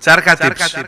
Τσάρκα tips.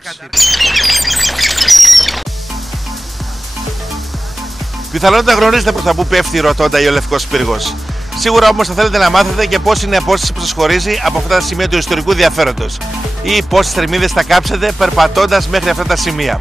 Γνωρίζετε προς τα που πέφτει η ροτόντα ή ο λευκός πύργος. Σίγουρα όμως θα θέλετε να μάθετε και πώς είναι η απόσταση που σας χωρίζει από αυτά τα σημεία του ιστορικού ενδιαφέροντος ή πόσες θερμίδες θα κάψετε περπατώντας μέχρι αυτά τα σημεία.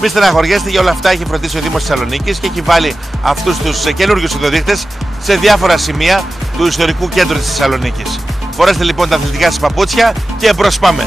Μην στεναχωριέστε για όλα αυτά έχει φροντίσει ο Δήμος Θεσσαλονίκης και έχει βάλει αυτούς τους καινούριους οδοδείχτε σε διάφορα σημεία του ιστορικού κέντρου της Θεσσαλονίκης. Φορέστε λοιπόν τα αθλητικά σας παπούτσια και μπρος πάμε.